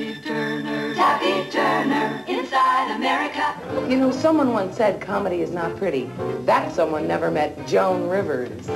Taffy Turner, Taffy Turner, inside America. You know, someone once said comedy is not pretty. That someone never met Joan Rivers.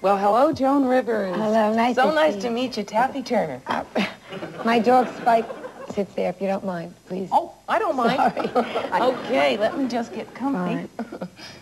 Well, hello, Joan Rivers. Hello, nice So to nice see to meet you, Taffy Turner. Uh, my dog Spike sits there, if you don't mind, please. Oh, I don't mind. Sorry. okay, let me just get comfy.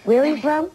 Where are you from?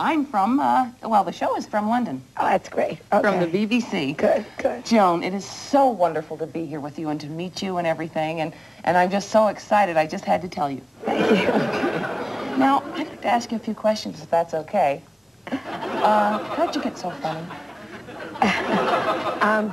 I'm from, uh, well, the show is from London, Oh, that's great. Okay. from the BBC. Good, good. Joan, it is so wonderful to be here with you and to meet you and everything, and, and I'm just so excited. I just had to tell you. Thank you. Now, I'd like to ask you a few questions, if that's okay. Uh, how'd you get so funny? um,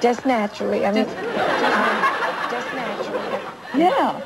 Just naturally. I mean, um, just naturally. Yeah.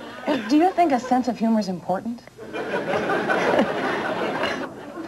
Do you think a sense of humor is important?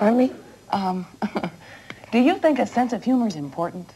Pardon me? Um, do you think a sense of humor is important?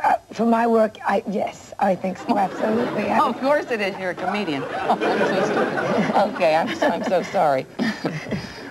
Uh, for my work, I yes, I think so. Absolutely. Oh, of course it is. You're a comedian. Oh, I'm so stupid. Okay, I'm, so- I'm so sorry.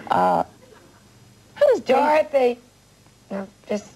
Uh, Joan... Dorothy. No, just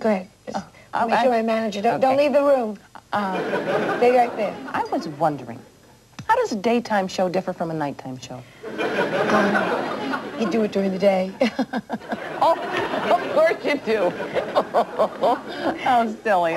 go ahead. Just Oh, make I- sure my manager don't don't leave the room. Uh, Stay right there. I was wondering, how does a daytime show differ from a nighttime show? You do it during the day. Oh, of course you do. How silly.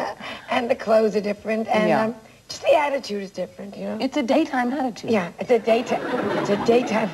and the clothes are different, and Yeah. um, just the attitude is different, you know. It's a daytime attitude. Yeah, it's a daytime. It's a daytime.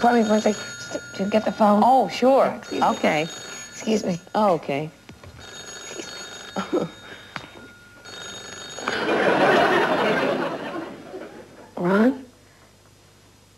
Pardon me one second. Just to get the phone. Oh, sure. Excuse me. Okay. Excuse me. Oh, okay. Ron?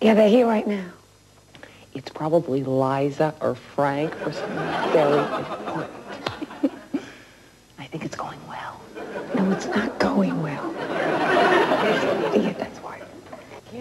Yeah, they're here right now. It's probably Liza or Frank or something very important. I think it's going well. No, it's not going well. Idiot, that's why.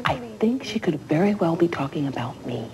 I think she could very well be talking about me.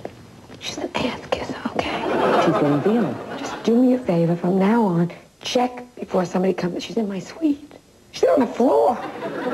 She's an ass kisser, okay? She's going to be in Just do me a favor from now on. Check before somebody comes. She's in my suite. She's on the floor.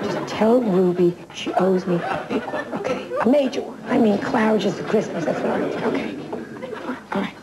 Just tell Ruby she owes me a big one? A major one. I mean, Claridge's for Christmas. That's what I mean, okay? All right.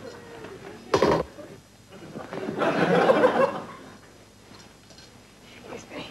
Excuse me.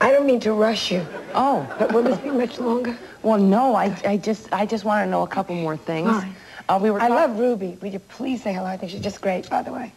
I don't mean to rush you, Oh, but will this be much longer? well, no, I, I just, I just want to know a couple more things. All right. Uh, we were I love Ruby. Would you please say hello? I think she's just great, by the way.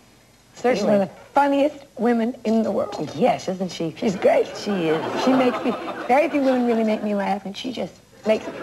She's Certainly. one of the funniest women in the world. Yes, isn't she? She's great. She is. She makes me, very few women really make me laugh, and she just makes me.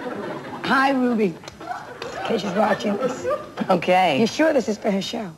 Hi, Ruby. In case she's watching this. Okay. You sure this is for her show?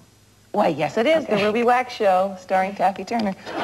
Why, yes, it is. The Ruby Wax Show, starring Taffy Turner.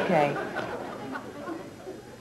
okay.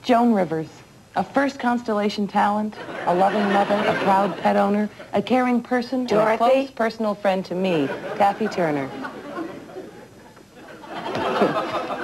Joan Rivers, a first constellation talent, a loving mother, a proud pet owner, a caring person, and a close personal friend to me, Taffy Turner.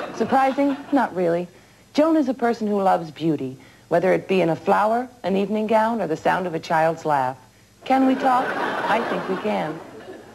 Surprising? Not really. Joan is a person who loves beauty, whether it be in a flower, an evening gown, or the sound of a child's laugh. Can we talk? I think we can.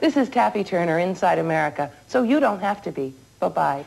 This is Taffy Turner, Inside America, so you don't have to be. Bye-bye.